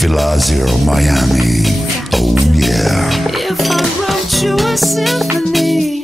Villa Miami. Oh yeah. If I wrote you a symphony,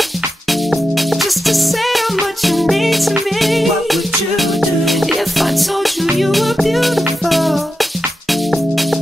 just to say how much you mean to me, what would you do? If I told you you were beautiful,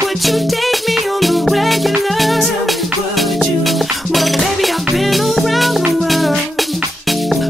would you date me on the regular? Tell me, would you? Well, baby, I've been around the world,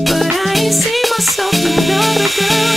but I ain't seen myself another girl.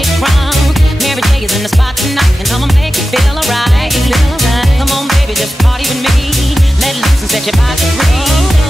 It. Mary is in the spot tonight, and I'ma make you feel alright. Come on, baby, just party with me. Let loose and set your body free.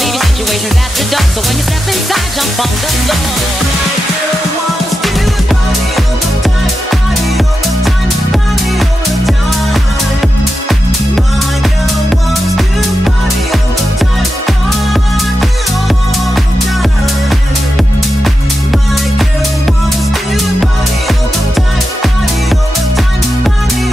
Leave your situations at the door, so when you step inside, jump on the floor.